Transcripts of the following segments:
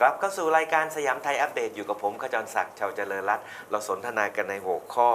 กลับเข้าสู่รายการสยามไทยอัปเดตอยู่กับผมขจรศักดิ์ชาวเจริญรัตน์เราสนทนากันในหัวข้อ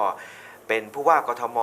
เป็นผู้ว่ากทม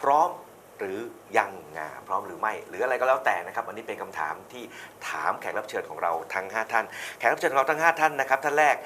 พร้อมหรือยังงาพร้อมหรือไม่ หรืออะไรก็แล้วแต่นะครับอันนี้เป็นคำถามที่ถามแขกรับเชิญของเราทั้ง 5 ท่าน แขกรับเชิญของเราทั้ง 5 ท่านนะครับท่านแรก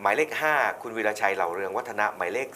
หมายเลข 5 คุณวีรชัยเหล่าเรืองวัฒนะหมายเลข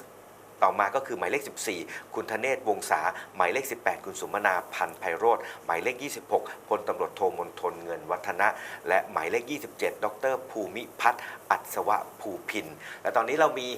ต่อมาก็คือหมายเลข 14 คุณธเนศวงศาหมายเลข 18 คุณสุมนาพันธ์ไพโรธหมายเลข 26พลตำรวจโทมนทนเงินวัฒนะ และหมายเลข 27 ดร ภูมิพัฒน์อัศวะภูพินและตอนนี้เรามี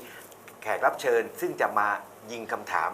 แขกรับเชิญ ซึ่งจะมายิงคำถาม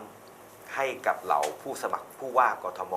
ให้กับเหล่าผู้สมัครผู้ว่ากทม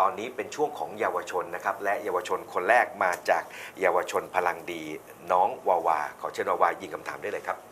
ตอนนี้เป็นช่วงของเยาวชนนะครับ และเยาวชนคนแรกมาจากเยาวชนพลังดี น้องวาวา ขอเชิญวาวายิงคำถามได้เลยครับ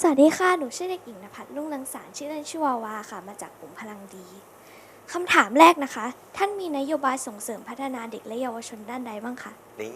สวัสดีค่ะ หนูชื่อเด็กหญิงนภัสรุ่งเรืองสารชื่อเล่นชื่อวาวาค่ะ มาจากกลุ่มพลังดี คำถามแรกนะคะ ท่านมีนโยบายส่งเสริมพัฒนาเด็กและเยาวชนด้านใดบ้างคะ นี่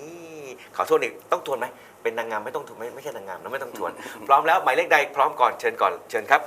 ขอโทษอีกต้องทวนไหมเป็นนางงามไม่ต้องทวนไม่ไม่ใช่นางงามนะไม่ต้องทวน พร้อมแล้วหมายเลขใดพร้อมก่อนเชิญก่อนเชิญครับ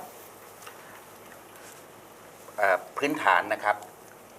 เอ่อพื้นฐานนะครับ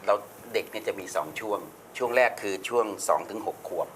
เราเด็กเนี่ยจะมี 2 ช่วง ช่วงแรกคือช่วง 2-6ถึง6ขวบ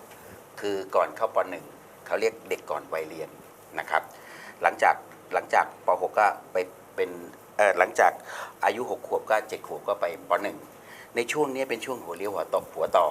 คือก่อนเข้าป .1 เขาเรียกเด็กก่อนวัยเรียนนะครับ หลังจากหลังจากป .6 ก็ไปเป็นเออหลังจากอายุ 6 ขวบก็ 7 ขวบก็ไปป .1 ในช่วงนี้เป็นช่วงหัวเลี้ยวหัวตกหัวต่อ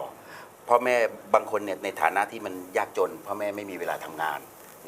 พ่อแม่บางคนเนี่ยในฐานะที่มันยากจนพ่อแม่ไม่มีเวลาทำงาน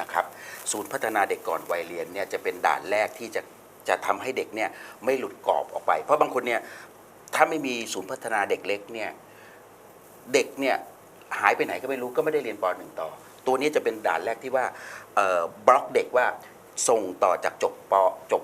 นะครับ ศูนย์พัฒนาเด็กก่อนวัยเรียนเนี่ยจะเป็นด่านแรกที่จะจะทำให้เด็กเนี่ยไม่หลุดกรอบออกไป เพราะบางคนเนี่ยถ้าไม่มีศูนย์พัฒนาเด็กเล็กเนี่ยเด็กเนี่ยหายไปไหนก็ไม่รู้ก็ไม่ได้เรียนปหนึ่งต่อ ตัวนี้จะเป็นด่านแรกที่ว่า บล็อกเด็กว่าส่งต่อจากจบปจบ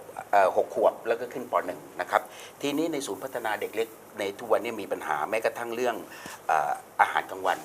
หกขวบแล้วก็ขึ้นปหนึ่งนะครับ ทีนี้ในศูนย์พัฒนาเด็กเล็กในทุกวันนี้มีปัญหาแม้กระทั่งเรื่องออาหารกลางวัน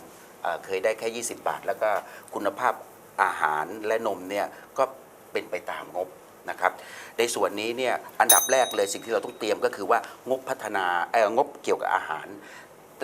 เคยได้แค่ 20 บาท แล้วก็คุณภาพอาหารและนมเนี่ยก็เป็นไปตามงบนะครับในส่วนนี้เนี่ยอันดับแรกเลยสิ่งที่เราต้องเตรียมก็คือว่างบพัฒนาเอองบเกี่ยวกับอาหาร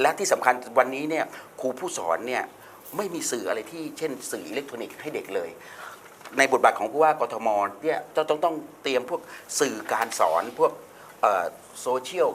และที่สำคัญวันนี้เนี่ยครูผู้สอนเนี่ยไม่มีสื่ออะไรที่เช่นสื่ออิเล็กทรอนิกส์ให้เด็กเลย ในบทบาทของผู้ว่ากทมเนี่ยจะต้องต้องเตรียมพวกสื่อการสอนพวกโซเชียล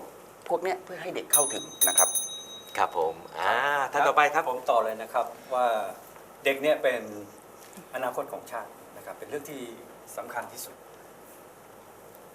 พวกเนี้ยเพื่อให้เด็กเข้าถึงนะครับ ครับผมอ่าท่านต่อไปครับผมต่อเลยนะครับว่าเด็กเนี่ยเป็นอนาคตของชาตินะครับเป็นเรื่องที่สำคัญที่สุด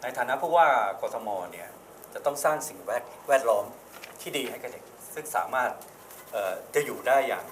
ในฐานะผู้ว่ากทมเนี่ยจะต้องสร้างสิ่งแวดแวดล้อมที่ดีให้กับเด็ก ซึ่งสามารถเอ่อจะอยู่ได้อย่าง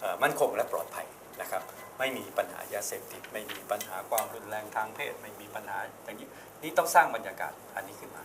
เอ่อมั่นคงและปลอดภัยนะครับ ไม่มีปัญหายาเสพติด ไม่มีปัญหาความรุนแรงทางเพศ ไม่มีปัญหาอย่างนี้นี่ต้องสร้างบรรยากาศอันนี้ขึ้นมา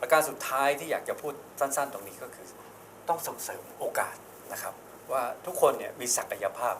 ประการสุดท้ายที่อยากจะพูดสั้น ๆ ตรงนี้ก็คือ ต้องส่งเสริมโอกาสนะครับ ว่าทุกคนเนี่ยมีศักยภาพ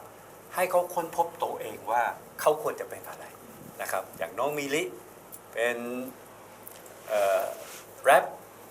ให้เขาค้นพบตัวเองว่าเขาควรจะเป็นอะไรนะครับ อย่างน้องมิลิเป็นแรป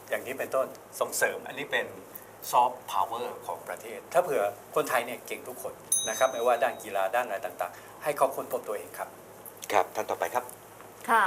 อย่างนี้เป็นต้นส่งเสริมอันนี้เป็นซอฟต์พาวเวอร์ของประเทศ ถ้าเผื่อคนไทยเนี่ยเก่งทุกคน นะครับไม่ว่าด้านกีฬาด้านอะไรต่างๆ ให้เขาค้นพบตัวเองครับ ครับท่านต่อไปครับ ค่ะ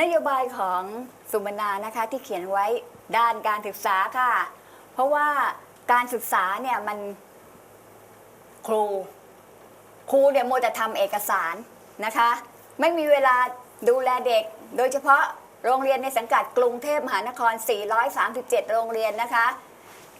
นโยบายของสุมนานะคะที่เขียนไว้ด้านการศึกษาค่ะ เพราะว่าการศึกษาเนี่ยมันครู ครูเนี่ยโมวแต่ทำเอกสารนะคะ ไม่มีเวลาดูแลเด็ก โดยเฉพาะโรงเรียนในสังกัดกรุงเทพมหานคร 437 โรงเรียนนะคะ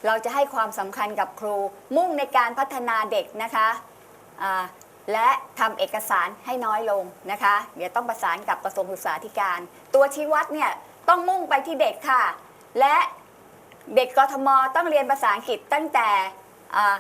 เราจะให้ความสำคัญกับครูมุ่งในการพัฒนาเด็กนะคะ อ่าและทำเอกสารให้น้อยลงนะคะ เดี๋ยวต้องประสานกับกระทรวงศึกษาธิการ ตัวชี้วัดเนี่ยต้องมุ่งไปที่เด็กค่ะ และเด็กกทมต้องเรียนภาษาอังกฤษตั้งแต่อ่า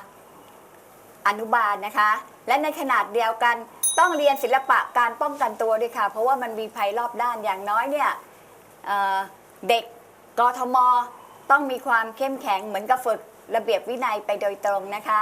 อนุบาลนะคะ และในขนาดเดียวกันต้องเรียนศิลปะการป้องกันตัวด้วยค่ะ เพราะว่ามันมีภัยรอบด้านอย่างน้อยเนี่ยเอ่อเด็กกทมต้องมีความเข้มแข็งเหมือนกับฝึกระเบียบวินัยไปโดยตรงนะคะ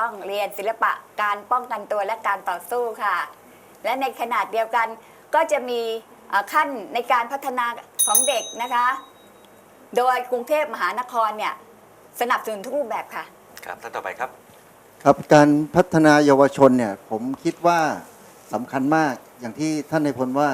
ต้องเรียนศิลปะการป้องกันตัวและการต่อสู้ค่ะ และในขนาดเดียวกันก็จะมีเอ่อขั้นในการพัฒนาของเด็กนะคะ โดยกรุงเทพมหานครเนี่ยสนับสนุนทุกรูปแบบค่ะ ครับท่านต่อไปครับ ครับการพัฒนาเยาวชนเนี่ยผมคิดว่าสำคัญมากอย่างที่ท่านในายพลว่า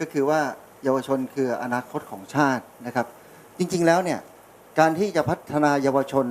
ก็คือว่าเยาวชนคืออนาคตของชาตินะครับ จริงๆแล้วเนี่ยการที่จะพัฒนาเยาวชน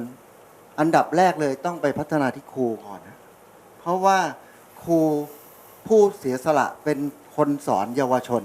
อันดับแรกเลยต้องไปพัฒนาที่ครูก่อนนะเพราะว่าครูผู้เสียสละเป็นคนสอนเยาวชน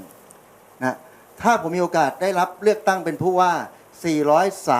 นะถ้าผมมีโอกาสได้รับเลือกตั้งเป็นผู้ว่า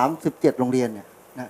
437 โรงเรียนเนี่ยนะ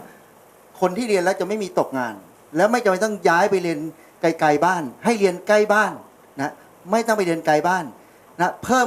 คนที่เรียนแล้วจะไม่มีตกงาน แล้วไม่จำเป็นต้องย้ายไปเรียนไกลๆบ้าน ให้เรียนใกล้บ้านนะไม่ต้องไปเรียนไกลบ้านนะเพิ่ม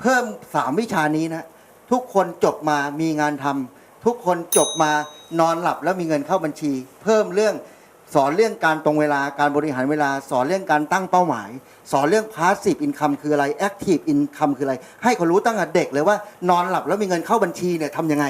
เพิ่มสามวิชานี้นะทุกคนจบมามีงานทำ ทุกคนจบมานอนหลับแล้วมีเงินเข้าบัญชี เพิ่มเรื่องสอนเรื่องการตรงเวลาการบริหารเวลา สอนเรื่องการตั้งเป้าหมาย สอนเรื่อง passive income คืออะไร active income คืออะไร ให้เขารู้ตั้งแต่เด็กเลยว่านอนหลับแล้วมีเงินเข้าบัญชีเนี่ยทำยังไง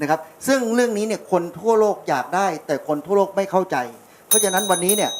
นะครับซึ่งเรื่องนี้เนี่ยคนทั่วโลกอยากได้ แต่คนทั่วโลกไม่เข้าใจ เพราะฉะนั้นวันนี้เนี่ย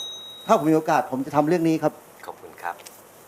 ถ้าผมมีโอกาสผมจะทำเรื่องนี้ครับขอบคุณครับ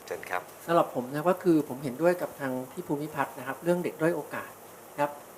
เชิญครับสำหรับผมนะก็คือผมเห็นด้วยกับทางพี่ภูมิพัฒน์นะครับ เรื่องเด็กด้อยโอกาสนะครับ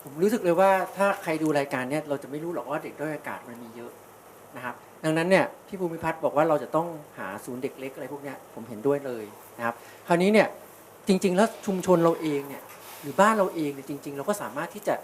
ผมรู้สึกเลยว่าถ้าใครดูรายการเนี้ยเราจะไม่รู้หรอกว่าเด็กด้อยโอกาสมันมีเยอะนะครับ ดังนั้นเนี่ยพี่ภูมิพัฒน์บอกว่าเราจะต้องหาศูนย์เด็กเล็กอะไรพวกเนี้ยผมเห็นด้วยเลยนะครับ คราวนี้เนี่ยจริง ๆ แล้วชุมชนเราเองเนี่ยหรือบ้านเราเองเนี่ยจริง ๆ เราก็สามารถที่จะ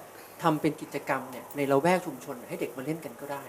ทำเป็นกิจกรรมเนี่ยในเราแวกชุมชนให้เด็กมาเล่นกันก็ได้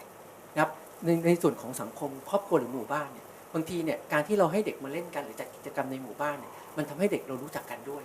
นะครับในในส่วนของสังคมครอบครัวหรือหมู่บ้านเนี่ยบางทีเนี่ยการที่เราให้เด็กมาเล่นกันหรือจัดกิจกรรมในหมู่บ้านเนี่ยมันทำให้เด็กเรารู้จักกันด้วย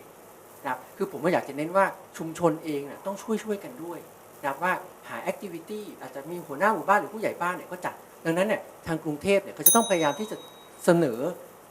นะครับคือผมก็อยากจะเน้นว่าชุมชนเองเนี่ยต้องช่วยช่วยกันด้วยนะครับว่าหาแอคทิวิตี้อาจจะมีหัวหน้าหมู่บ้านหรือผู้ใหญ่บ้านเนี่ยก็จัด ดังนั้นเนี่ยทางกรุงเทพเนี่ยเขาจะต้องพยายามที่จะเสนอ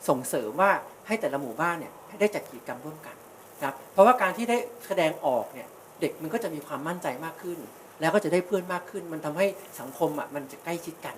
ส่งเสริมว่าให้แต่ละหมู่บ้านเนี่ยได้จัดกิจกรรมร่วมกันนะครับเพราะว่าการที่ได้แสดงออกเนี่ยเด็กมันก็จะมีความมั่นใจมากขึ้น แล้วก็จะได้เพื่อนมากขึ้น มันทำให้สังคมอะมันจะใกล้ชิดกัน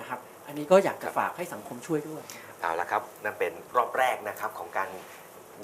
นะครับอันนี้ก็อยากจะฝากให้สังคมช่วยด้วย เอาละครับนั่นเป็นรอบแรกนะครับของการ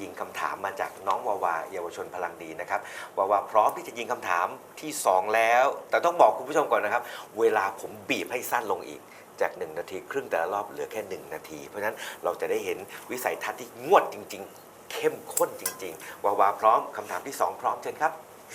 ยิงคำถามมาจากน้องวาวาเยาวชนพลังดีนะครับวาวาพร้อมที่จะยิงคำถามที่ 2 แล้ว แต่ต้องบอกคุณผู้ชมก่อนนะครับ เวลาผมบีบให้สั้นลงอีกจาก 1 นาทีครึ่งแต่ละรอบเหลือแค่ 1 นาที เพราะฉะนั้นเราจะได้เห็นวิสัยทัศน์ที่งวดจริง ๆ เข้มข้นจริง ๆ วาวาพร้อมคำถามที่ 2 พร้อมเชิญครับ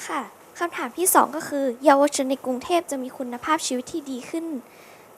ค่ะคำถามที่สองก็คือ เยาวชนในกรุงเทพจะมีคุณภาพชีวิตที่ดีขึ้น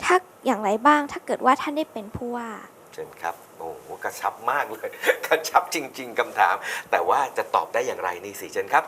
ถ้าอย่างไรบ้างถ้าเกิดว่าท่านได้เป็นผู้ว่า เชิญครับ โอ้โหกระชับมากเลย กระชับจริง ๆคำถาม แต่ว่าจะตอบได้อย่างไรนี่สิเชิญครับ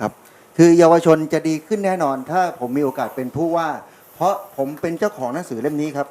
ครับคือเยาวชนจะดีขึ้นแน่นอน ถ้าผมมีโอกาสเป็นผู้ว่า เพราะผมเป็นเจ้าของหนังสือเล่มนี้ครับ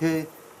คือ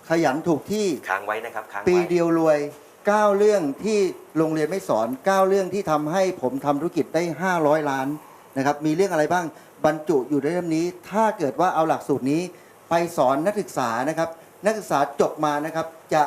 ขยันถูกที่ค้างไว้นะครับค้างปีไว้เดียวรวย 9 เรื่องที่โรงเรียนไม่สอน 9 เรื่องที่ทำให้ผมทำธุรกิจได้ 500 ล้านนะครับมีเรื่องอะไรบ้างบรรจุอยู่ในเล่มนี้ ถ้าเกิดว่าเอาหลักสูตรนี้ไปสอนนักศึกษานะครับ นักศึกษาจบมานะครับจะ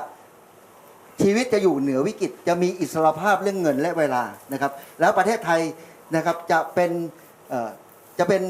ชีวิตจะอยู่เหนือวิกฤตจะมีอิสรภาพเรื่องเงินและเวลานะครับ แล้วประเทศไทยนะครับจะเป็นเอ่อจะเป็น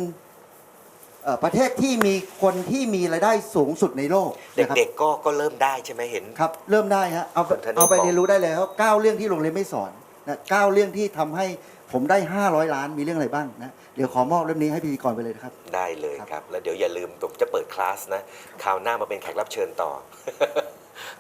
เอ่อประเทศที่มีคนที่มีรายได้สูงสุดในโลกนะครับเด็กๆก็ก็เริ่มได้ใช่ไหมเห็นครับ เริ่มได้ฮะเอาไปคุณธนิตเอาไปบอกเรียนรู้ได้เลยครับเก้าเรื่องที่โรงเรียนไม่สอนนะเก้าเรื่องที่ทำให้ผมได้ 500 ล้านมีเรื่องอะไรบ้างนะ เดี๋ยวขอมอบเล่มนี้ให้พิธีกรไปเลยนะครับ ได้เลยครับครับ แล้วเดี๋ยวอย่าลืมผมจะเปิดคลาสนะคราวหน้ามาเป็นแขกรับเชิญต่อ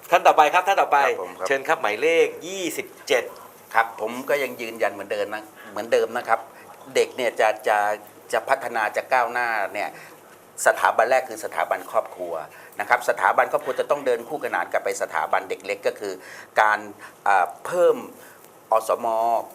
ท่านต่อไปครับท่านต่อไปครับผมครับ เชิญครับหมายเลข 27 ครับผมก็ยังยืนยันเหมือนเดิมนะเหมือนเดิมนะครับ เด็กเนี่ยจะจะจะพัฒนาจะก้าวหน้าเนี่ยสถาบันแรกคือสถาบันครอบครัวนะครับสถาบันครอบครัวจะต้องเดินคู่ขนานกับไปสถาบันเด็กเล็กก็คือ การอ่าเพิ่มอสม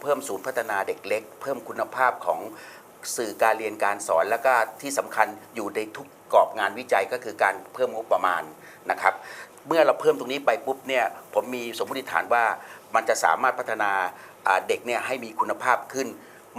เพิ่มศูนย์พัฒนาเด็กเล็ก เพิ่มคุณภาพของ สื่อการเรียนการสอนแล้วก็ที่สำคัญอยู่ในทุกกรอบงานวิจัยก็คือการเพิ่มงบประมาณนะครับเมื่อเราเพิ่มตรงนี้ไปปุ๊บเนี่ยผมมีสมมติฐานว่ามันจะสามารถพัฒนาอ่าเด็กเนี่ยให้มีคุณภาพขึ้น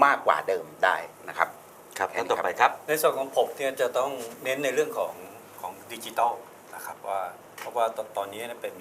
มากกว่าเดิมได้นะครับครับแค่นี้ท่านต่อไปครับ ในส่วนของผมเนี่ยจะต้องเน้นในเรื่องของของดิจิทัลนะครับว่าเพราะว่าตอนตอนนี้เนี่ยเป็น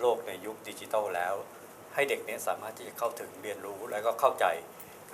โลกในยุคดิจิทัลแล้ว ให้เด็กเนี่ยสามารถที่จะเข้าถึงเรียนรู้ แล้วก็เข้าใจ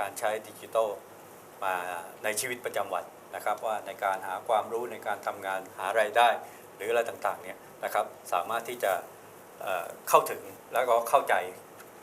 การใช้ดิจิทัล มาในชีวิตประจำวันนะครับ ว่าในการหาความรู้ในการทำงานหารายได้ หรืออะไรต่างๆเนี่ยนะครับสามารถที่จะเอ่อเข้าถึงแล้วก็เข้าใจ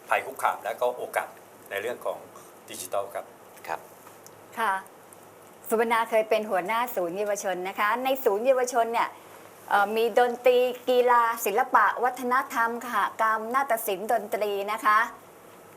ภัยคุกคามและก็โอกาสในเรื่องของดิจิทัลครับครับค่ะสุวรรณาเคยเป็นหัวหน้าศูนย์เยาวชนนะคะ ในศูนย์เยาวชนเนี่ยเอ่อมีดนตรีกีฬาศิลปะ วัฒนธรรมค่ะกรรมนาฏศิลป์ดนตรีนะคะ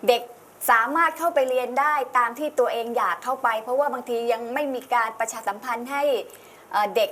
เด็ก สามารถเข้าไปเรียนได้ตามที่ตัวเองอยากเข้าไป เพราะว่าบางทียังไม่มีการประชาสัมพันธ์ให้เด็ก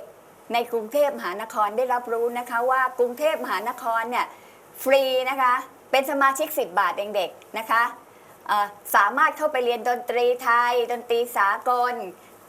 ในกรุงเทพมหานครได้รับรู้นะคะว่ากรุงเทพมหานครเนี่ยฟรีนะคะเป็นสมาชิก 10 บาทเองเด็กนะคะสามารถเข้าไปเรียนดนตรีไทย ดนตรีสากล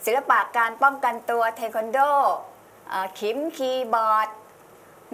ศิลปะการป้องกันตัวเทควันโดขิมคีย์บอร์ด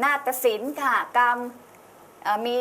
นาฏศิลป์ค่ะกรรมมี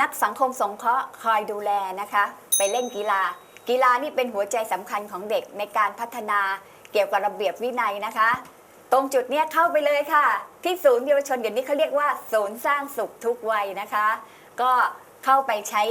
นักสังคมสงเคราะห์คอยดูแลนะคะ ไปเล่นกีฬา กีฬานี่เป็นหัวใจสำคัญของเด็กในการพัฒนาเกี่ยวกับระเบียบวินัยนะคะโตรงจุดเนี้ยเข้าไปเลยค่ะ ที่ศูนย์เยาวชนเดี๋ยวนี้เขาเรียกว่า ศูนย์สร้างสุขทุกวัยนะคะ ก็เข้าไปใช้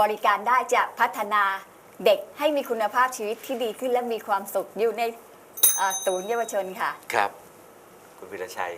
บริการได้จะพัฒนาเด็กให้มีคุณภาพชีวิตที่ดีขึ้นและมีความสุขอยู่ในเอ่อศูนย์เยาวชนค่ะ ครับ คุณวิรชัย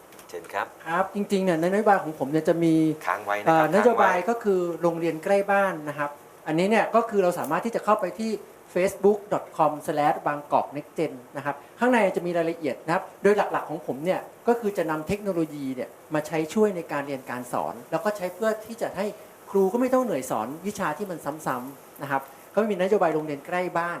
เชิญครับ ครับจริงๆเนี่ยในนโยบายของผมเนี่ยจะมีค้างไว้นะเอ่คอรับนโยบายค้งไว้ก็คือโรงเรียนใกล้บ้านนะครับ อันนี้เนี่ยก็คือเราสามารถที่จะเข้าไปที่ facebook.com/bangkoknextgen นะครับข้างในจะมีรายละเอียดนะครับ โดยหลักๆของผมเนี่ยก็คือจะนำเทคโนโลยีเนี่ยมาใช้ช่วยในการเรียนการสอน แล้วก็ใช้เพื่อที่จะให้ครูก็ไม่ต้องเหนื่อยสอนวิชาที่มันซ้ำๆนะครับก็มีนโยบายโรงเรียนใกล้บ้าน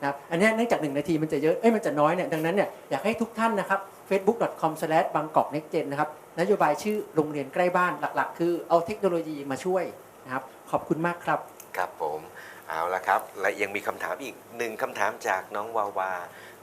นะครับอันนี้เนื่องจากหนึ่งนาทีมันจะเยอะเอ้ยมันจะน้อยเนี่ยดังนั้นเนี่ยอยากให้ทุกท่านนะครับ facebook.com/bangkoknextgen นะครับนโยบายชื่อโรงเรียนใกล้บ้านหลัก ๆ คือเอาเทคโนโลยีมาช่วยนะครับขอบคุณมากครับ ครับผมเอาละครับ และยังมีคำถามอีกหนึ่งคำถามจากน้องวาวา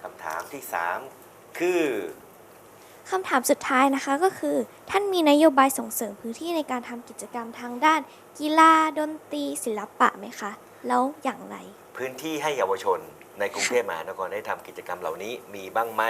คำถามที่ 3 คือ คำถามสุดท้ายนะคะก็คือ ท่านมีนโยบายส่งเสริมพื้นที่ในการทำกิจกรรมทางด้าน กีฬาดนตรีศิลปะไหมคะ แล้วอย่างไร พื้นที่ให้เยาวชนในกรุงเทพมหานครได้ทำกิจกรรมเหล่านี้มีบ้างไหม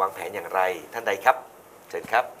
วางแผนอย่างไรท่านใดครับ เชิญครับครับ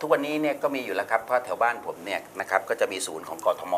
ทุกวันนี้เนี่ยก็มีอยู่แล้วครับ เพราะแถวบ้านผมเนี่ยนะครับก็จะมีศูนย์ของกทม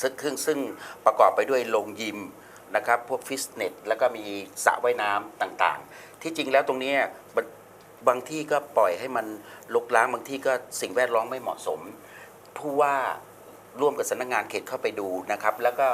ซึ่งซึ่งซึ่งประกอบไปด้วยโรงยิมนะครับพวกฟิตเนสแล้วก็มีสระว่ายน้ำต่างๆ ที่จริงแล้วตรงเนี้ยบางบางที่ก็ปล่อยให้มันลุกล้างบางที่ก็สิ่งแวดล้อมไม่เหมาะสม ผู้ว่าร่วมกับสำนักงานเขตเข้าไปดูนะครับ แล้วก็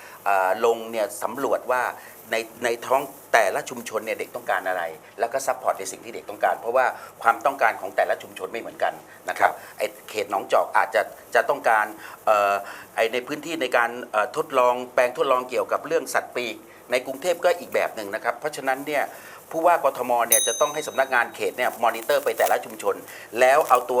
เอ่อลงเนี่ยสำรวจว่า ในในท้องแต่ละชุมชนเนี่ยเด็กต้องการอะไร แล้วก็ซัพพอร์ตในสิ่งที่เด็กต้องการ เพราะว่าความต้องการของแต่ละชุมชนไม่เหมือนกันนะครับไอเขตหนองจอกอาจจะจะต้องการเอ่อไอในพื้นที่ในการเอ่อทดลองแปลงทดลองเกี่ยวกับเรื่องสัตว์ปีกในกรุงเทพก็อีกแบบหนึ่งนะครับ เพราะฉะนั้นเนี่ยผู้ว่ากทมเนี่ยจะต้องให้สำนักงานเขตเนี่ยมอนิเตอร์ไปแต่ละชุมชน แล้วเอาตัว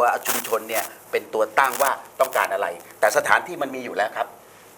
ชุมชนเนี่ยเป็นตัวตั้งว่าต้องการอะไร แต่สถานที่มันมีอยู่แล้วครับ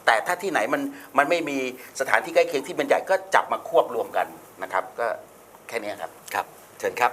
แต่ถ้าที่ไหนมันมันไม่มีสถานที่ใกล้เคียงที่มันใหญ่ก็จับมาควบรวมกันนะครับ ก็แค่เนี้ยครับครับเชิญครับ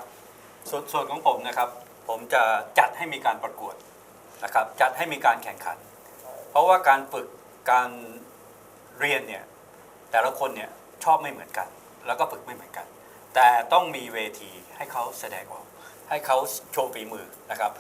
ส่วนส่วนของผมนะครับ ผมจะจัดให้มีการประกวดนะครับ จัดให้มีการแข่งขัน เพราะว่าการฝึกการเรียนเนี่ยแต่ละคนเนี่ยชอบไม่เหมือนกัน แล้วก็ฝึกไม่เหมือนกัน แต่ต้องมีเวทีให้เขาแสดงออก ให้เขาโชว์ฝีมือนะครับ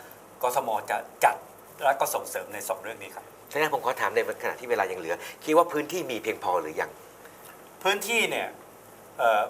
กสมจะจัดและก็ส่งเสริมในสองเรื่องนี้ครับ ฉะนั้นผมขอถามในขณะที่เวลายังเหลือ คิดว่าพื้นที่มีเพียงพอหรือยัง พื้นที่เนี่ยเอ่อ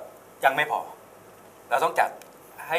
ยังไม่พอ เราต้องจัดให้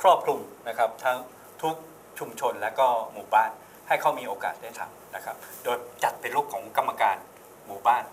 ครอบคลุมนะครับทั้งทุกชุมชนและก็หมู่บ้าน ให้เขามีโอกาสได้ทำนะครับ โดยจัดเป็นรูปของกรรมการหมู่บ้าน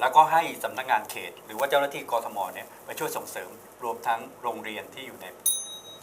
แล้วก็ให้สำนักงานเขต หรือว่าเจ้าหน้าที่กทมเนี่ยไปช่วยส่งเสริมรวมทั้งโรงเรียนที่อยู่ใน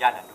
ย่านนั้นด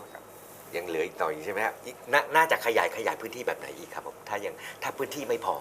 ้วย ยังเหลืออีกหน่อยใช่ไหมครับอีกนาน่าจะขยายขยายพื้นที่แบบไหนอีกครับผมถ้ายังถ้าพื้นที่ไม่พอ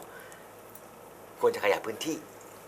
ควรจะขยายพื้นที่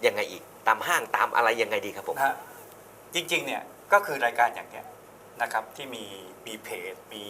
ยังไงอีก ตามห้างตามอะไรยังไงดีครับผมนะฮะจริงๆเนี่ยก็คือรายการอย่างเนี้ยนะครับที่มีมีเพจมี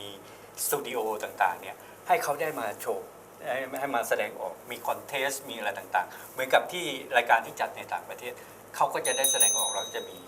สตูดิโอต่างๆเนี่ยให้เขาได้มาโชว์ให้ให้มาแสดงออกมีคอนเทสต์มีอะไรต่างๆ เหมือนกับที่รายการที่จัดในต่างประเทศเขาก็จะได้แสดงออกแล้วจะมี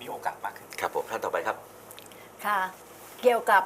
มีโอกาสมากขึ้น ครับผมท่านต่อไปครับ ค่ะ เกี่ยวกับ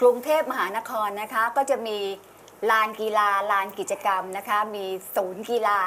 กรุงเทพมหานครนะคะก็จะมีลานกีฬาลานกิจกรรมนะคะ มีศูนย์กีฬา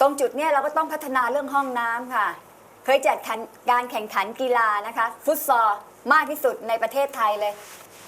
ตรงจุดเนี้ยเราก็ต้องพัฒนาเรื่องห้องน้ำค่ะ เคยจัดขันการแข่งขันกีฬานะคะ ฟุตซอลมากที่สุดในประเทศไทยเลย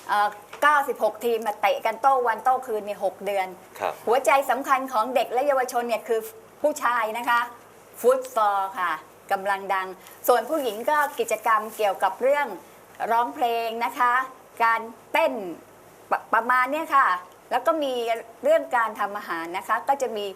เอ่อ96 ทีมมาเตะกันโต้วันโต้คืนใน6เดือน ครับ หัวใจสำคัญของเด็กและเยาวชนเนี่ยคือผู้ชายนะคะฟุตซอลค่ะกำลังดัง ส่วนผู้หญิงก็กิจกรรมเกี่ยวกับเรื่องร้องเพลงนะคะ การเต้นปะประมาณเนี้ยค่ะ แล้วก็มีเรื่องการทำอาหารนะคะ ก็จะมี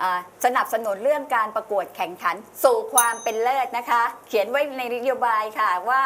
อ่าสนับสนุนเรื่องการประกวดแข่งขันสู่ความเป็นเลิศนะคะ เขียนไว้ในนโยบายค่ะว่า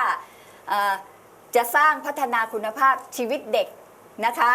เอ่อจะสร้างพัฒนาคุณภาพชีวิตเด็กนะคะ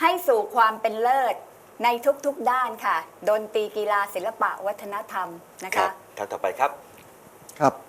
ให้สู่ความเป็นเลิศในทุกๆด้านค่ะ ดนตรีกีฬาศิลปะวัฒนธรรมนะครัคะ บท่านต่อไปครับ ครับ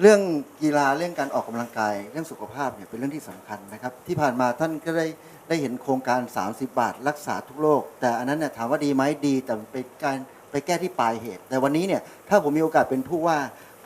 เรื่องกีฬาเรื่องการออกกำลังกาย เรื่องสุขภาพเนี่ยเป็นเรื่องที่สำคัญนะครับ ที่ผ่านมาท่านก็ได้ได้เห็นโครงการ 30 บาท รักษาทุกโรคแต่อันนั้นเนี่ยถามว่าดีไหมดี แต่เป็นการไปแก้ที่ปลายเหตุ แต่วันนี้เนี่ยถ้าผมมีโอกาสเป็นผู้ว่า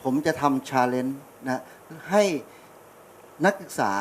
ผมจะทำชาเลนจ์นะให้นักศึกษา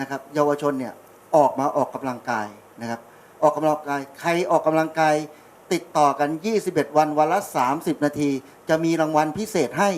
นะครับเยาวชนเนี่ยออกมาออกกำลังกายนะครับออกกำลังกายใครออกกำลังกายติดต่อกัน 21 วันวันละ 30 นาที จะมีรางวัลพิเศษให้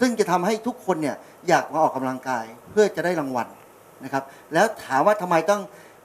ซึ่งจะทำให้ทุกคนเนี่ยอยากมาออกกำลังกายเพื่อจะได้รางวัลนะครับ แล้วถามว่าทำไมต้อง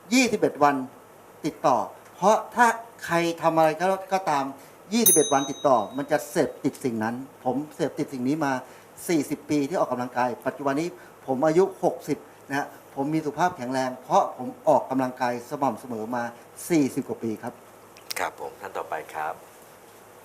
21 วันติดต่อ เพราะถ้าใครทำอะไรก็ก็ตาม 21 วันติดต่อ มันจะเสพติดสิ่งนั้น ผมเสพติดสิ่งนี้มา 40 ปีที่ออกกำลังกาย ปัจจุบันนี้ผมอายุ 60นะฮะผมมีสุขภาพแข็งแรง เพราะผมออกกำลังกายสม่ำเสมอมา 40 กว่าปีครับ ครับผมท่านต่อไปครับ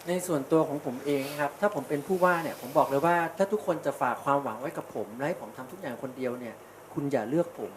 ในส่วนตัวของผมเองนะครับ ถ้าผมเป็นผู้ว่าเนี่ยผมบอกเลยว่า ถ้าทุกคนจะฝากความหวังไว้กับผมและให้ผมทำทุกอย่างคนเดียวเนี่ย คุณอย่าเลือกผม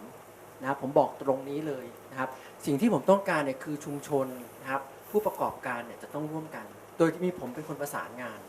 นะครับผมบอกตรงนี้เลยนะครับ สิ่งที่ผมต้องการเนี่ยคือชุมชนนะครับ ผู้ประกอบการเนี่ยจะต้องร่วมกัน โดยที่มีผมเป็นคนประสานงาน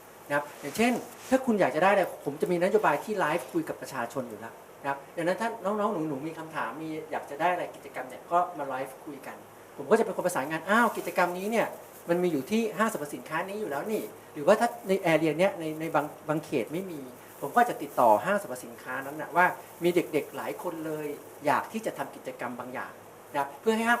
นะครับอย่างเช่น ถ้าคุณอยากจะได้เนี่ยผมจะมีนโยบายที่ไลฟ์คุยกับประชาชนอยู่แล้วนะครับดังนั้นถ้าน้องๆหนูๆมีคำถามมีอยากจะได้อะไรกิจกรรมเนี่ยก็มาไลฟ์คุยกัน ผมก็จะเป็นคนประสานงานอ้าวกิจกรรมนี้เนี่ย มันมีอยู่ที่ห้างสรรพสินค้านี้อยู่แล้วนี่ หรือว่าถ้าในแอเรียเนี้ยในในบางบางเขตไม่มี ผมก็จะติดต่อห้างสรรพสินค้านั้นนะว่ามีเด็กๆหลายคนเลย อยากที่จะทำกิจกรรมบางอย่างนะครับเพื่อให้ห้าง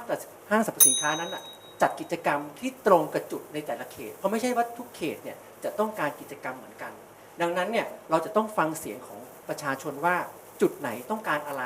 ห้างสรรพสินค้านั้นนะจัดกิจกรรมที่ตรงกับจุดในแต่ละเขต เพราะไม่ใช่ว่าทุกเขตเนี่ยจะต้องการกิจกรรมเหมือนกัน ดังนั้นเนี่ยเราจะต้องฟังเสียงของประชาชนว่าจุดไหนต้องการอะไร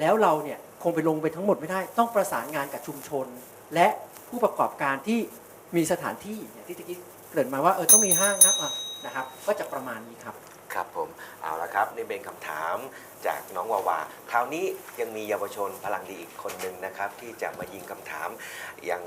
แล้วเราเนี่ยคงไปลงไปทั้งหมดไม่ได้ ต้องประสานงานกับชุมชน และผู้ประกอบการที่ มีสถานที่อย่างที่ตะกี้เกริ่นมาว่าเออต้องมีห้างนะอะนะครับ ก็จะประมาณนี้ครับ ครับผมเอาละครับนี่เป็นคำถามจากน้องวาวาคราวนี้ยังมีเยาวชนพลังดีอีกคนหนึ่งนะครับ ที่จะมายิงคำถามยัง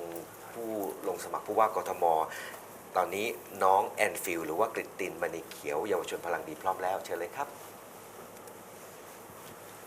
ผู้ลงสมัครผู้ว่ากทม ตอนนี้น้องแอนฟิลหรือว่ากริตตินมณีเขียวเยาวชนพลังดีพร้อมแล้วเชิญเลยครับ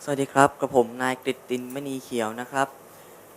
สวัสดีครับกับผมนายกฤตตินมณีเขียวนะครับ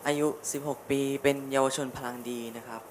อายุ 16 ปีเป็นเยาวชนพลังดีนะครับ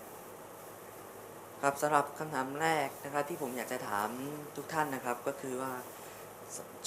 ครับสำหรับคำถามแรกนะครับที่ผมอยากจะถามทุกท่านนะครับก็คือว่า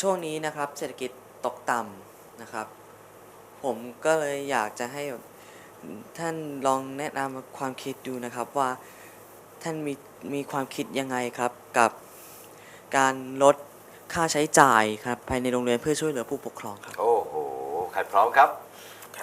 ช่วงนี้นะครับเศรษฐกิจตกต่ำนะครับ ผมก็เลยอยากจะให้ท่านลองแนะนำความคิดดูนะครับว่าท่านมีมีความคิดยังไงครับกับการลดค่าใช้จ่ายครับภายในโรงเรียนเพื่อช่วยเหลือผู้ปกครองครับ โอ้โห ใครพร้อมครับ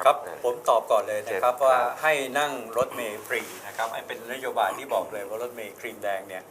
ครับผมตอบก่อนเลยนะครับเชิญครับว่าให้นั่งรถเมล์ฟรีนะครับอันเป็นนโยบายที่บอกเลยว่ารถเมล์ครีมแดงเนี่ย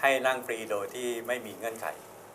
ให้นั่งฟรีโดยที่ไม่มีเงื่อนไข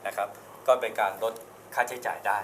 นะครับ ก็เป็นการลดค่าใช้จ่ายได้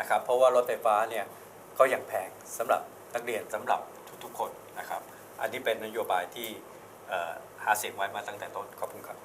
นะครับ เพราะว่ารถไฟฟ้าเนี่ยก็ยังแพงสำหรับนักเรียนสำหรับทุกๆคนนะครับ อันนี้เป็นนโยบายที่เอ่อหาเสียงไว้มาตั้งแต่ต้นขอบคุณครับ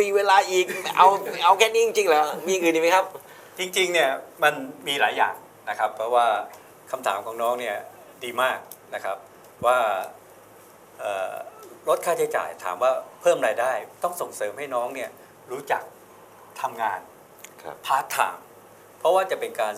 มีเวลาอีกเอาเอาแค่นี้จริงๆเหรอมีอย่างอื่นอีกไหมครับ จริงๆเนี่ยมันมีหลายอย่างนะครับ เพราะว่า คำถามของน้องเนี่ยดีมากนะครับว่าเอ่อลดค่าใช้จ่ายถามว่าเพิ่มรายได้ ต้องส่งเสริมให้น้องเนี่ยรู้จักทำงานครับพาร์ทไทม์เพราะว่าจะเป็นการ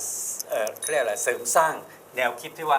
เอ่อเขาเรียกอะไรเสริมสร้างแนวคิดที่ว่า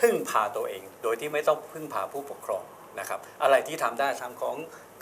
พึ่งพาตัวเอง โดยที่ไม่ต้องพึ่งพาผู้ปกครองนะครับ อะไรที่ทำได้ทำของ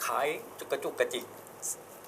ขายจุกกระจุกกระจิก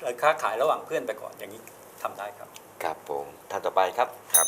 เอ่อค้าขายระหว่างเพื่อนไปก่อนอย่างนี้ทำได้ครับ ครับผมท่านต่อไปครับครับ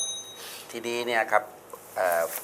ทีนี้เนี่ยครับเอ่อ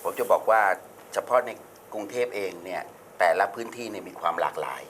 ผมจะบอกว่าเฉพาะในกรุงเทพเองเนี่ยแต่ละพื้นที่เนี่ยมีความหลากหลาย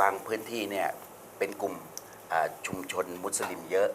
บางพื้นที่เนี่ยเป็นกลุ่มชุมชนมุสลิมเยอะ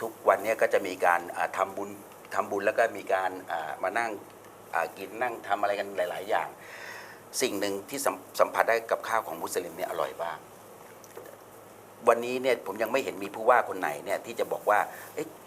ทุกวันเนี้ก็จะมีการอ่าทำบุญทำบุญแล้วก็มีการมานั่งกินนั่งทำอะไรกันหลาย ๆ อย่าง สิ่งหนึ่งที่สัมสัมผัสได้กับข้าวของมุสลิมเนี่ยอร่อยบ้าง วันนี้เนี่ยผมยังไม่เห็นมีผู้ว่าคนไหนเนี่ยที่จะบอกว่า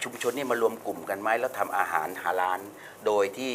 ชุมชนเนี่ยมารวมกลุ่มกันไหมแล้วทำอาหารฮาลาลโดยที่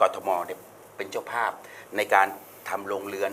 กทมเนี่ยเป็นเจ้าภาพในการทำโรงเรือน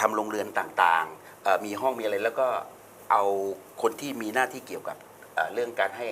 ทำโรงเรือนต่างๆ มีห้องมีอะไรแล้วก็เอาคนที่มีหน้าที่เกี่ยวกับเเรื่องการให้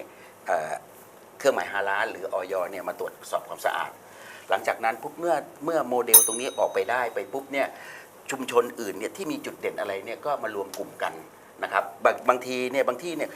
เครื่องหมายฮาลาลหรือออยเนี่ยมาตรวจสอบความสะอาด หลังจากนั้นปุ๊บเมื่อเมื่อโมเดลตรงนี้ออกไปได้ไปปุ๊บเนี่ยชุมชนอื่นเนี่ยที่มีจุดเด่นอะไรเนี่ยก็มารวมกลุ่มกัน นะครับบางบางทีเนี่ยบางที่เนี่ย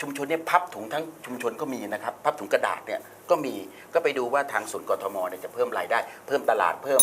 ชุมชนเนี่ยพับถุงทั้งชุมชนก็มีนะครับพับถุงกระดาษเนี่ยก็มีก็ไปดูว่าทางศูนย์กทมเนี่ยจะเพิ่มรายได้ เพิ่มตลาดเพิ่ม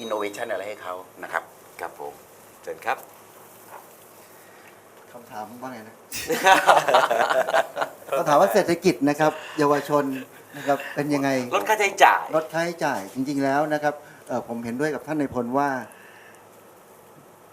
อินโนเวชันอะไรให้เขานะครับครับผมเชิญครับคำถามว่าไงนะ คำถามว่าเศรษฐกิจนะครับ เยาวชนนะครับเป็นยังไงลดค่าใช้จ่ายลดค่าใช้จ่ายจริง ๆแล้วนะครับเอ่อผมเห็นด้วยกับท่านในายพลว่า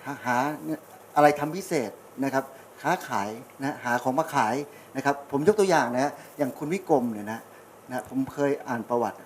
หาหาเนี่ยอะไรทำพิเศษ นะครับค้าขายนะหาของมาขายนะครับผมยกตัวอย่างนะอย่างคุณวิกรมเนี่ยนะนะผมเคยอ่านประวัติ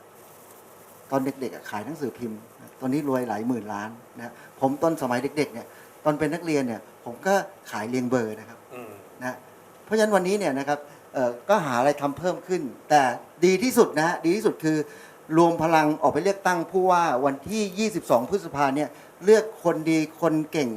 ตอนเด็กๆอะขายหนังสือพิมพ์นะตอนนี้รวยหลายหมื่นล้านนะผมตอนสมัยเด็กๆเนี่ยตอนเป็นนักเรียนเนี่ยผมก็ขายเรียงเบอร์นะครับอืมนะเพราะฉะนั้นวันนี้เนี่ยนะครับเอ่อก็หาอะไรทำเพิ่มขึ้น แต่ดีที่สุดนะฮะดีที่สุดคือ รวมพลังออกไปเลือกตั้งผู้ว่าวันที่ 22 พฤษภาเนี่ยเลือกคนดีคนเก่ง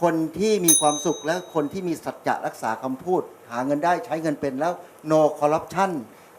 คนที่มีความสุขและคนที่มีสัจจะรักษาคำพูด หาเงินได้ใช้เงินเป็นแล้ว no corruption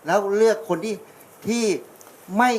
แล้วเลือกคนที่ที่ไม่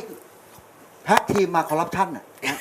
แพ็กทีมมาคอร์รัปชันน่ะนะ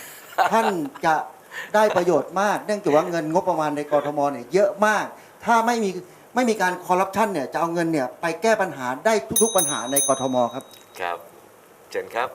ท่านจะได้ประโยชน์มาก เนื่องจากว่าเงินงบประมาณในกรทมเนี่ยเยอะมาก ถ้าไม่มีไม่มีการคอร์รัปชันเนี่ยจะเอาเงินเนี่ยไปแก้ปัญหาได้ทุกๆปัญหาในกรทมครับ ครับ เชิญครับ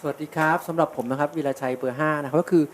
สวัสดีครับสำหรับผมนะครับวีระชัยเบอร์ห้านะครับก็คือ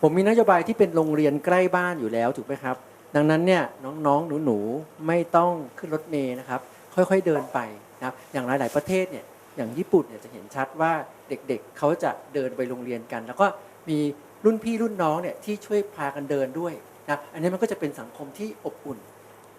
ผมมีนโยบายที่เป็นโรงเรียนใกล้บ้านอยู่แล้วถูกไหมครับ ดังนั้นเนี่ยน้องๆหนูๆไม่ต้องขึ้นรถเมล์นะครับ ค่อยๆเดินไปนะครับอย่างหลายๆประเทศเนี่ยอย่างญี่ปุ่นเนี่ยจะเห็นชัดว่าเด็กๆเขาจะเดินไปโรงเรียนกัน แล้วก็มีรุ่นพี่รุ่นน้องเนี่ยที่ช่วยพากันเดินด้วยนะอันนี้มันก็จะเป็นสังคมที่อบอุ่น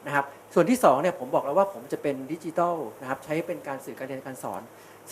นะครับส่วนที่สองเนี่ยผมบอกแล้วว่าผมจะเป็นดิจิทัลนะครับใช้เป็นการสื่อการเรียนการสอน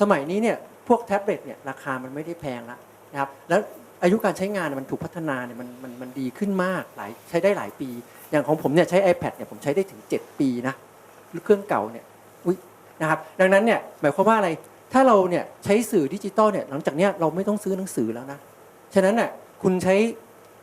สมัยนี้เนี่ยพวกแท็บเล็ตเนี่ยราคามันไม่ได้แพงแล้วนะครับแล้ว อายุการใช้งานมันถูกพัฒนาเนี่ยมันมันมันดีขึ้นมากหลายใช้ได้หลายปี อย่างของผมเนี่ยใช้ iPad เนี่ยผมใช้ได้ถึง 7 ปีนะเครื่องเก่าเนี่ยอุ้ยนะครับดังนั้นเนี่ยหมายความว่าอะไรถ้าเราเนี่ยใช้สื่อดิจิตอลเนี่ยหลังจากเนี้ยเราไม่ต้องซื้อหนังสือแล้วนะฉะนั้นน่ะคุณใช้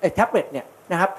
ไอ้แท็บเล็ตเนี่ยนะครับ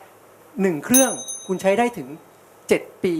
หนึ่งเครื่องคุณใช้ได้ถึง 7 ปี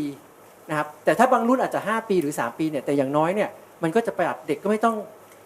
นะครับแต่ถ้าบางรุ่นอาจจะ 5 ปีหรือ 3 ปีเนี่ยแต่อย่างน้อยเนี่ยมันก็จะประหยัดเด็กก็ไม่ต้อง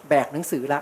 แบกหนังสือละ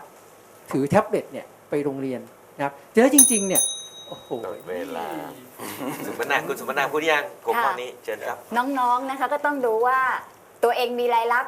ถือแท็บเล็ตเนี่ยไปโรงเรียน นะครับแต่แล้วจริงๆเนี่ยโอ้โห หมดเวลา สุมนาคุณสุมนาพูดยังกลุ่มข้อนี้เชิญครับ น้องๆนะคะก็ต้องดูว่าตัวเองมีรายรับ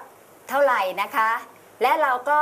เท่าไหร่นะคะ และเราก็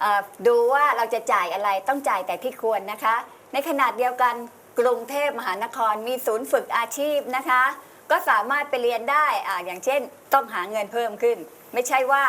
เอ่อดูว่าเราจะจ่ายอะไรต้องจ่ายแต่ที่ควรนะคะ ในขณะเดียวกันกรุงเทพมหานครมีศูนย์ฝึกอาชีพนะคะ ก็สามารถไปเรียนได้อ่าอย่างเช่น ต้องหาเงินเพิ่มขึ้น ไม่ใช่ว่า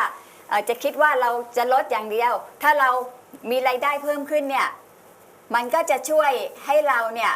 เอ่อจะคิดว่าเราจะลดอย่างเดียว ถ้าเรามีรายได้เพิ่มขึ้นเนี่ย มันก็จะช่วยให้เราเนี่ย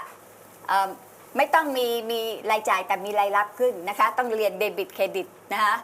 ไม่ต้องมีมีรายจ่ายแต่มีรายรับขึ้นนะคะ ต้องเรียนเดบิตเครดิตนะคะ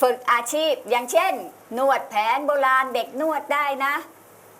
ฝึกอาชีพอย่างเช่น นวดแผนโบราณเด็กนวดได้นะ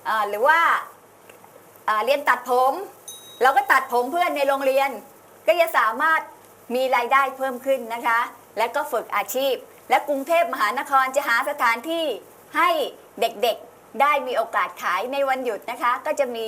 เอ่อหรือว่าเอ่อเรียนตัดผม เราก็ตัดผมเพื่อนในโรงเรียน ก็จะสามารถมีรายได้เพิ่มขึ้นนะคะ และก็ฝึกอาชีพ และกรุงเทพมหานครจะหาสถานที่ให้เด็กๆ ได้มีโอกาสขายในวันหยุดนะคะ ก็จะมี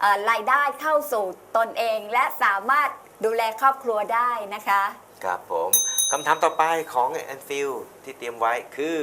เอ่อรายได้เข้าสู่ตนเอง และสามารถดูแลครอบครัวได้นะคะ ครับผมคำถามต่อไปของแอนฟิลที่เตรียมไว้คือ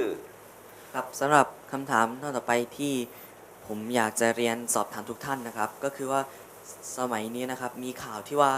ครับสำหรับคำถามข้อต่อไปที่ผมอยากจะเรียนสอบถามทุกท่านนะครับ ก็คือว่าสมัยนี้นะครับมีข่าวที่ว่า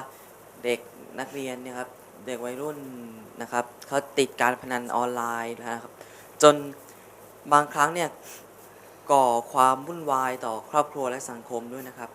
เด็กนักเรียนเนี่ยครับเด็กวัยรุ่นนะครับเขาติดการพนันออนไลน์นะครับ จนบางครั้งเนี่ย ก่อความวุ่นวายต่อครอบครัวและสังคมด้วยนะครับ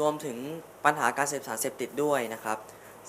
รวมถึงปัญหาการเสพสารเสพติดด้วยนะครับ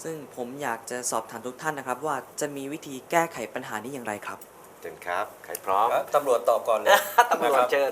ซึ่งผมอยากจะสอบถามทุกท่านนะครับ ว่าจะมีวิธีแก้ไขปัญหานี้อย่างไรครับเชิญครับใครพร้อมแล้วตำรวจตอบก่อนเลย ตำรวจนะครับเชิญ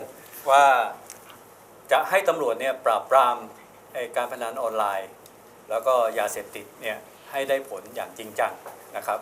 ว่าจะให้ตำรวจเนี่ยปราบปรามไอ้การพนันออนไลน์ แล้วก็ยาเสพติดเนี่ยให้ได้ผลอย่างจริงจังนะครับ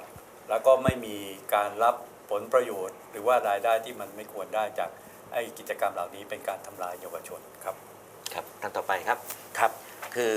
แล้วก็ไม่มีการรับผลประโยชน์ หรือว่ารายได้ที่มันไม่ควรได้จาก ไอ้กิจกรรมเหล่านี้เป็นการทำลายเยาวชนครับครับท่านต่อไปครับครับ คือ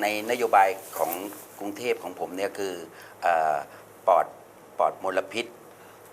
ในนโยบายของกรุงเทพของผมเนี่ยคือเออปลอดปลอดมลพิษ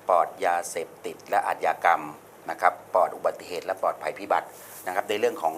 ปลอดยาเสพติดและอาชญากรรมนะครับปลอดอุบัติเหตุและปลอดภัยพิบัตินะครับในเรื่องของ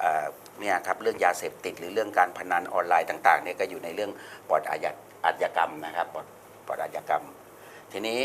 เอ่อเนี่ยครับเรื่องยาเสพติดหรือเรื่องการพนันออนไลน์ต่างๆเนี่ยก็อยู่ในเรื่องปลอดอาญาอาชญากรรมนะครับปลอดปลอดอาชญากรรม ทีนี้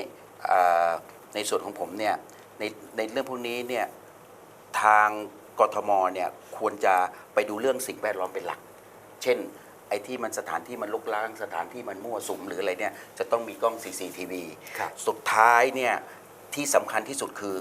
เอ่อในส่วนของผมเนี่ย ในในเรื่องพวกนี้เนี่ยทางกทมเนี่ยควรจะไปดูเรื่องสิ่งแวดล้อมเป็นหลัก เช่นไอ้ที่มันสถานที่มันลุกล้างสถานที่มันมั่วสุมหรืออะไรเนี่ยจะต้องมีกล้อง CCTV ครับสุดท้ายเนี่ยที่สำคัญที่สุดคือ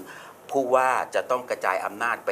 ผู้ว่าจะต้องกระจายอำนาจไป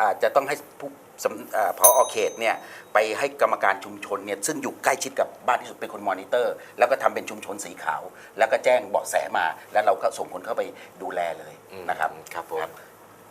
อาจจะต้องให้ผู้ สำเอ่อพออเขตเนี่ยไปให้กรรมการชุมชนเนี่ยซึ่งอยู่ใกล้ชิดกับบ้านที่สุดเป็นคนมอนิเตอร์ แล้วก็ทำเป็นชุมชนสีขาว แล้วก็แจ้งเบาะแสมา แล้วเราก็ส่งคนเข้าไปดูแลเลยนะครับครับผม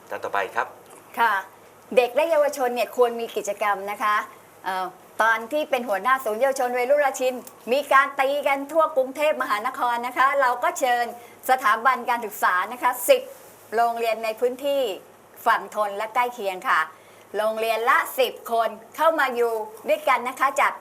ท่านต่อไปครับค่ะ เด็กและเยาวชนเนี่ยควรมีกิจกรรมนะคะเอ่อตอนที่เป็นหัวหน้าศูนย์เยาวชนวัยรุ่นราชิน มีการตีกันทั่วกรุงเทพมหานครนะคะ เราก็เชิญสถาบันการศึกษานะคะ10โรงเรียนในพื้นที่ฝั่งทนและใกล้เคียงค่ะ โรงเรียนละ 10 คนเข้ามาอยู่ด้วยกันนะคะจาก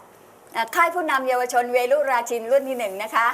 เอ่อค่ายผู้นำเยาวชนเวัยรุ่นราชินรุ่นที่หนึ่งนะคะ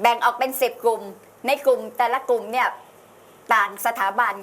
แบ่งออกเป็น 10 กลุ่ม ในกลุ่มแต่ละกลุ่มเนี่ยต่างสถาบัน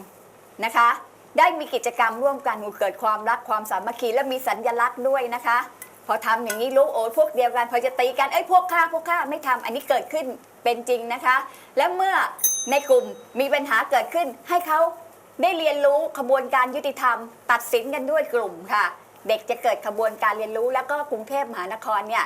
นะคะ ได้มีกิจกรรมร่วมกันเกิดความรักความสามัคคีและมีสัญญลักษณ์ด้วยนะคะ พอทำอย่างนี้รู้โอ้ยพวกเดียวกัน พอจะตีกันเอ้ยพวกข้าพวกข้าไม่ทำอันนี้เกิดขึ้นเป็นจริงนะคะ และเมื่อในกลุ่มมีปัญหาเกิดขึ้นให้เขา ได้เรียนรู้ขบวนการยุติธรรม ตัดสินกันด้วยกลุ่มค่ะ เด็กจะเกิดขบวนการเรียนรู้แล้วก็กรุงเทพมหานครเนี่ย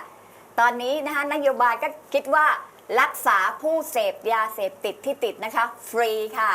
ตอนนี้นะคะนโยบายก็คิดว่ารักษาผู้เสพยาเสพติดที่ติดนะคะ ฟรีค่ะ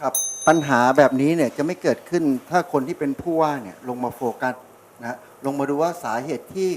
ครับปัญหาแบบนี้เนี่ยจะไม่เกิดขึ้นถ้าคนที่เป็นผู้ว่าเนี่ยลงมาโฟกัสนะลงมาดูว่าสาเหตุที่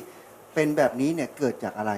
เป็นแบบนี้เนี่ยเกิดจากอะไร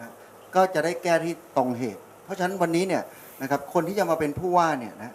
นะก็จะได้แก้ที่ตรงเหตุ เพราะฉะนั้นวันนี้เนี่ย นะครับคนที่จะมาเป็นผู้ว่าเนี่ยนะ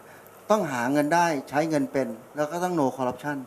ต้องหาเงินได้ใช้เงินเป็น แล้วก็ต้อง no corruption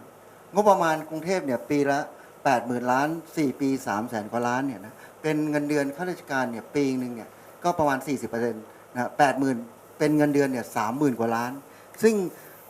งบประมาณกรุงเทพเนี่ยปีละ 8 0,000 ล้าน 4 ปี 3 0 0แสนกว่าล้านเนี่ยนะเป็นเงินเดือนข้าราชการเนี่ยปีหนึ่งเนี่ยก็ประมาณ 40%นะ80,000 เป็นเงินเดือนเนี่ย30,000 กว่าล้าน ซึ่ง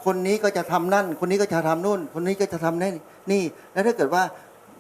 คนนี้ก็จะทำนั่น คนนี้ก็จะทำนู่น คนนี้ก็จะทำนั่นนี่ แล้วถ้าเกิดว่า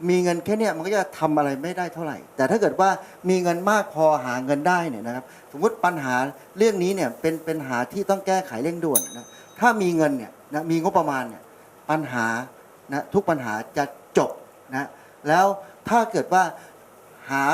มีเงินแค่เนี้ยมันก็จะทำอะไรไม่ได้เท่าไหร่ แต่ถ้าเกิดว่ามีเงินมากพอหาเงินได้เนี่ยนะครับ สมมติปัญหาเรื่องนี้เนี่ยเป็นเป็นหาที่ต้องแก้ไขเร่งด่วนนะถ้ามีเงินเนี่ยนะมีงบประมาณเนี่ยปัญหานะทุกปัญหาจะจบนะแล้วถ้าเกิดว่าหา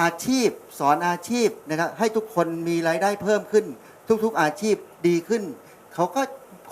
อาชีพสอนอาชีพนะครับให้ทุกคนมีรายได้เพิ่มขึ้น ทุกๆอาชีพดีขึ้น เขาก็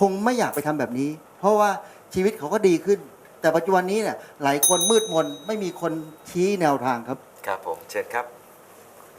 คงไม่อยากไปทำแบบนี้ เพราะว่าชีวิตเขาก็ดีขึ้น แต่ปัจจุบันนี้เนี่ยหลายคนมืดมนไม่มีคนชี้แนวทางครับ ครับผมเชิญครับ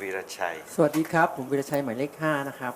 วีรชัย สวัสดีครับ ผมวิรชัยหมายเลข5นะครับ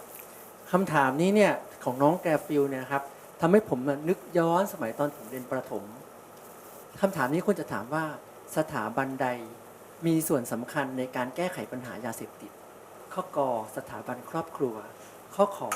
คำถามนี้เนี่ยของน้องแกรฟิลเนี่ยนะครับทำให้ผมน่ะนึกย้อนสมัยตอนผมเรียนประถมคำถามนี้ควรจะถามว่าสถาบันใดมีส่วนสำคัญในการแก้ไขปัญหายาเสพติด ข้อกอสถาบันครอบครัว ข้อขอ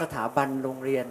สถาบันโรงเรียน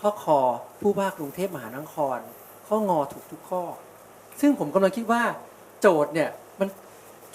ข้อคอผู้ว่ากรุงเทพมหานคร ข้องอถูกทุกข้อ ซึ่งผมกำลังคิดว่าโจทย์เนี่ยมัน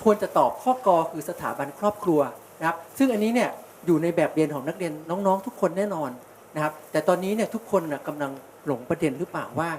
ควรจะตอบข้อกอคือสถาบันครอบครัวนะครับ ซึ่งอันนี้เนี่ยอยู่ในแบบเรียนของนักเรียนน้องๆ ทุกคนแน่นอนนะครับ แต่ตอนนี้เนี่ยทุกคนนะกำลังหลงประเด็นหรือเปล่าว่า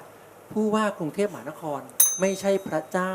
ผู้ว่ากรุงเทพมหานครไม่ใช่พระเจ้า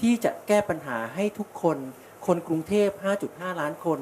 ที่จะแก้ปัญหาให้ทุกคน คนกรุงเทพ 5.5 ล้านคน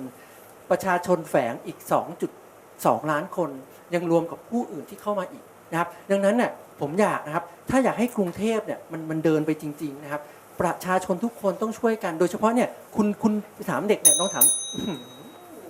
ประชาชนแฝงอีก 2.2 ล้านคน ยังรวมกับผู้อื่นที่เข้ามาอีกนะครับ ดังนั้นเนี่ย ผมอยากนะครับ ถ้าอยากให้กรุงเทพเนี่ยมันมันเดินไปจริง ๆ นะครับ ประชาชนทุกคนต้องช่วยกัน โดยเฉพาะเนี่ยคุณคุณถามเด็กเนี่ยน้องถาม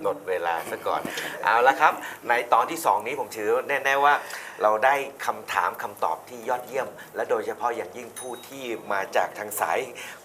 หมดเวลาซะก่อน เอาละครับ ในตอนที่ 2 นี้ผมถือแน่ ๆ ว่า เราได้คำถามคำตอบที่ยอดเยี่ยม และโดยเฉพาะอย่างยิ่งผู้ที่มาจากทางสาย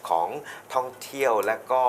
ของท่องเที่ยวและก็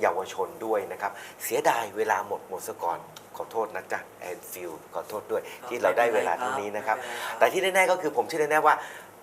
เยาวชนด้วยนะครับ เสียดายเวลาหมดหมดซะก่อน อโทษนะจ๊ะแอนฟิลขอโทษด้วย ที่เราได้เวลาเท่านี้นะครับ แต่ที่แน่ๆก็คือผมเชื่อแน่ๆว่า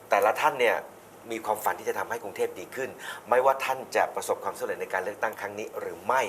แต่ละท่านเนี่ยมีความฝันที่จะทำให้กรุงเทพดีขึ้น ไม่ว่าท่านจะประสบความสำเร็จในการเลือกตั้งครั้งนี้หรือไม่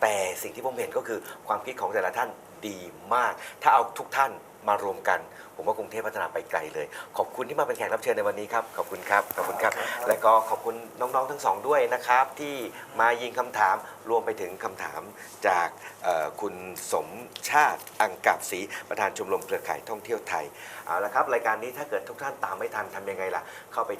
แต่สิ่งที่ผมเห็นก็คือความคิดของแต่ละท่านดีมาก ถ้าเอาทุกท่านมารวมกันผมว่ากรุงเทพพัฒนาไปไกลเลย ขอบคุณที่มาเป็นแขกรับเชิญในวันนี้ครับขอบคุณครับขอบคุณครับ และก็ขอบคุณน้องๆทั้งสองด้วยนะครับ ที่มายิงคำถามรวมไปถึงคำถามจากเอ่อคุณสมชาติอังกับศรีประธานชมรมเครือข่ายท่องเที่ยวไทยเอาละครับรายการนี้ถ้าเกิดทุกท่านตามไม่ทันทำยังไงล่ะ เข้าไป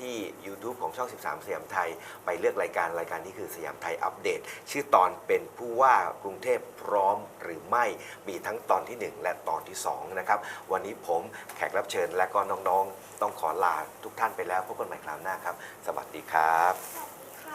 ที่ YouTube ของช่อง 13 สยามไทย ไปเลือกรายการรายการนี้คือสยามไทยอัปเดต ชื่อตอนเป็นผู้ว่ากรุงเทพพร้อมหรือไม่มีทั้งตอนทีหนึ่1และตอนที่2นะครับวันนี้ผมแขกรับเชิญและก็น้องๆ ต้องขอลาทุกท่านไปแล้วพบกันใหม่คราวหน้าครับ สวัสดีครับ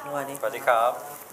สวัสดีสวัสดีครับ